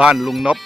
บ้านลุงนบ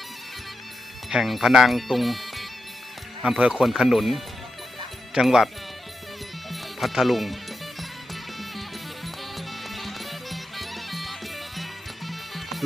แห่งพนังตุงอำเภอควนขนุน จังหวัดพัทลุง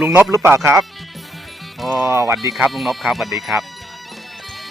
ลุงนบหรือเปล่าครับอ๋อสวัสดีครับ ลุงนบครับสวัสดีครับ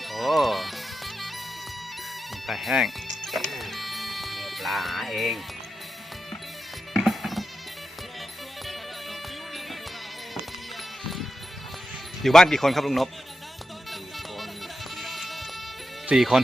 โอ้ปลาแห้งปลาหาเอง อยู่บ้านกี่คนครับลุงนบสี่คนสี่คน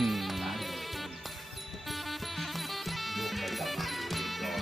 อืมลูกไปกับมันอยู่รอ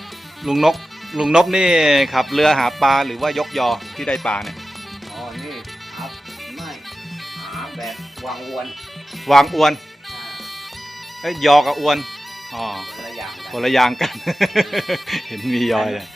ลุงนกลุงนบนี่ขับเรือหาปลาหรือว่ายกยอที่ได้ปลาเนี่ยอ๋อนี่หาไม่หาแบบวางอวน วางอวนอ่าเอ้ยยอกับอวนอ๋อคนละอย่างกันคนละอย่างกัน เห็นมียอเลย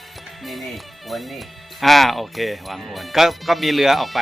นี่นี่อวนนี่ อ่าโอเควางอวนก็ก็มีเรือออกไป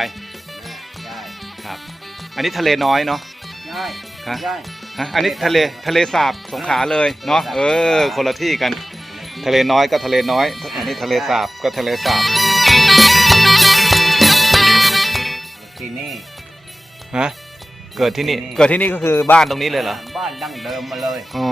นะได้ครับ อันนี้ทะเลน้อยเนาะ ได้ฮะ ได้ ฮะอันนี้ทะเลทะเลสาบสงขลาเลยเนาะเออ คนละที่กันทะเลน้อยก็ทะเลน้อย อันนี้ทะเลสาบก็ทะเลสาบที่นี่ฮะเกิดที่นี่ที่นี่เกิดที่นี่ก็คือบ้านตรงนี้เลยเหรอบ้านดั้งเดิมมาเลยอ๋อ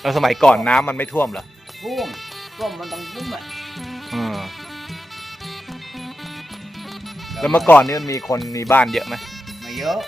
แล้วสมัยก่อนน้ำมันไม่ท่วมเหรอท่วมท่วมมันต้องท่วมอะอืม แล้วเมื่อก่อนนี่มันมีคนมีบ้านเยอะไหมไม่เยอะ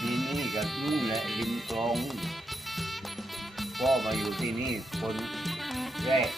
ที่นี่กับนู่นแหละริมคลองพ่อมาอยู่ที่นี่คนแรก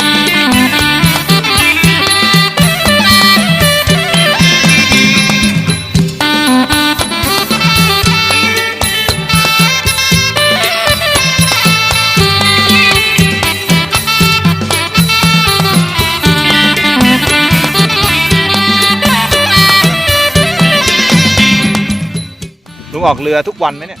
งออกเรือทุกวันไหมเนี่ย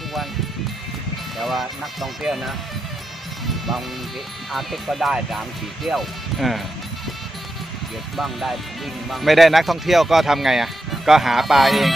ทุกวัน แต่ว่านักท่องเที่ยวนะ บางทีอาทิตย์ก็ได้สามสี่เที่ยวอ่า เก็บบ้างได้วิ่งบ้าง ไม่ได้นักท่องเที่ยวก็ทำไงอะ ก็หาปลาเอง